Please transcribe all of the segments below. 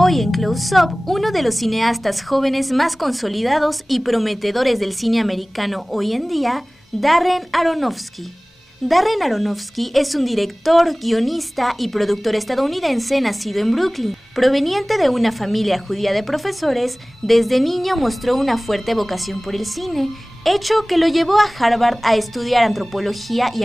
Hoy en Close Up, uno de los cineastas jóvenes más consolidados y prometedores del cine americano hoy en día, Darren Aronofsky. Darren Aronofsky es un director, guionista y productor estadounidense nacido en Brooklyn. Proveniente de una familia judía de profesores, desde niño mostró una fuerte vocación por el cine, hecho que lo llevó a Harvard a estudiar antropología y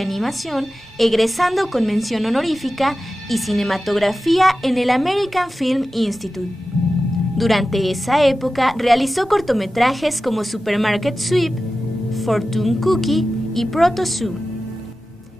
animación, egresando con mención honorífica y cinematografía en el American Film Institute. Durante esa época realizó cortometrajes como Supermarket Sweep, Fortune Cookie y Proto Zoo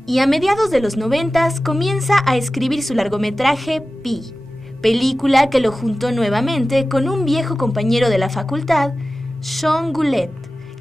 y a mediados de los noventas comienza a escribir su largometraje Pi, película que lo juntó nuevamente con un viejo compañero de la facultad, Sean Goulet,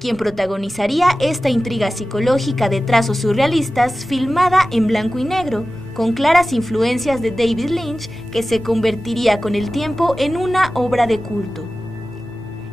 quien protagonizaría esta intriga psicológica de trazos surrealistas filmada en blanco y negro, con claras influencias de David Lynch que se convertiría con el tiempo en una obra de culto.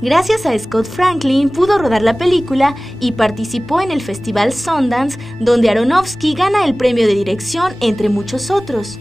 Gracias a Scott Franklin pudo rodar la película y participó en el Festival Sundance, donde Aronofsky gana el premio de dirección entre muchos otros.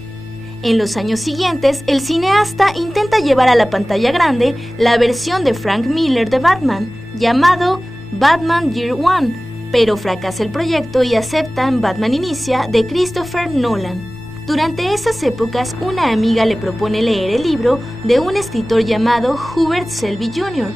En los años siguientes, el cineasta intenta llevar a la pantalla grande la versión de Frank Miller de Batman, llamado Batman Year One, pero fracasa el proyecto y aceptan Batman Inicia de Christopher Nolan. Durante esas épocas, una amiga le propone leer el libro de un escritor llamado Hubert Selby Jr.,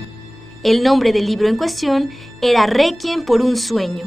el nombre del libro en cuestión era Requiem por un sueño.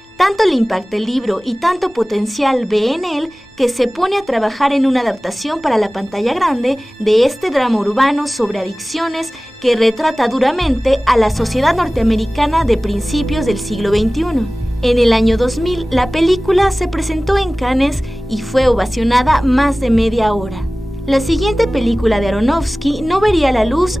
Tanto le impacta el libro y tanto potencial ve en él que se pone a trabajar en una adaptación para la pantalla grande de este drama urbano sobre adicciones que retrata duramente a la sociedad norteamericana de principios del siglo XXI. En el año 2000, la película se presentó en Cannes y fue ovacionada más de media hora. La siguiente película de Aronofsky no vería la luz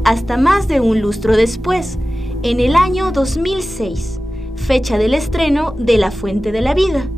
hasta más de un lustro después, en el año 2006, fecha del estreno de La Fuente de la Vida.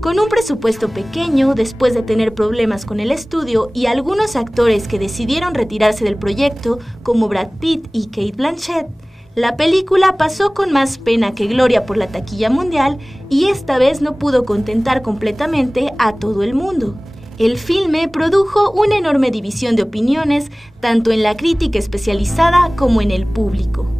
Con un presupuesto pequeño, después de tener problemas con el estudio y algunos actores que decidieron retirarse del proyecto, como Brad Pitt y Kate Blanchett, la película pasó con más pena que gloria por la taquilla mundial y esta vez no pudo contentar completamente a todo el mundo. El filme produjo una enorme división de opiniones tanto en la crítica especializada como en el público.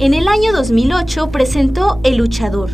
En el año 2008 presentó El luchador,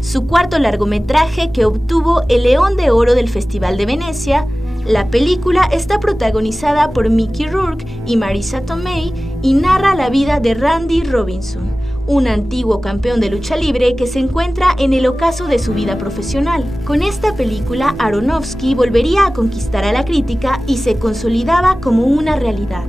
su cuarto largometraje que obtuvo el León de Oro del Festival de Venecia. La película está protagonizada por Mickey Rourke y Marisa Tomei y narra la vida de Randy Robinson, un antiguo campeón de lucha libre que se encuentra en el ocaso de su vida profesional. Con esta película, Aronofsky volvería a conquistar a la crítica y se consolidaba como una realidad.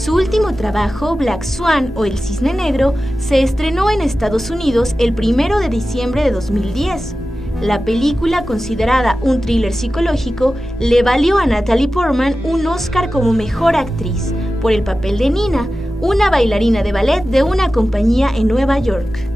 Su último trabajo, Black Swan o El Cisne Negro, se estrenó en Estados Unidos el 1 de diciembre de 2010. La película, considerada un thriller psicológico, le valió a Natalie Portman un Oscar como mejor actriz por el papel de Nina, una bailarina de ballet de una compañía en Nueva York.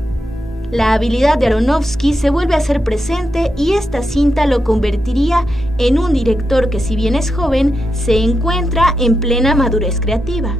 La habilidad de Aronofsky se vuelve a ser presente y esta cinta lo convertiría en un director que si bien es joven, se encuentra en plena madurez creativa.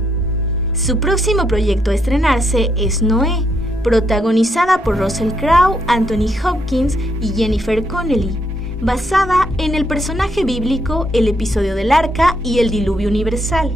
Su próximo proyecto a estrenarse es Noé, protagonizada por Russell Crowe, Anthony Hopkins y Jennifer Connelly, basada en el personaje bíblico El episodio del arca y el diluvio universal.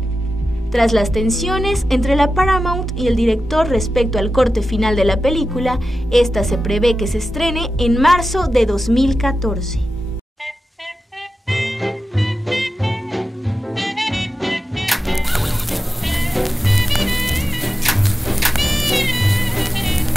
Tras las tensiones entre la Paramount y el director respecto al corte final de la película, esta se prevé que se estrene en marzo de 2014.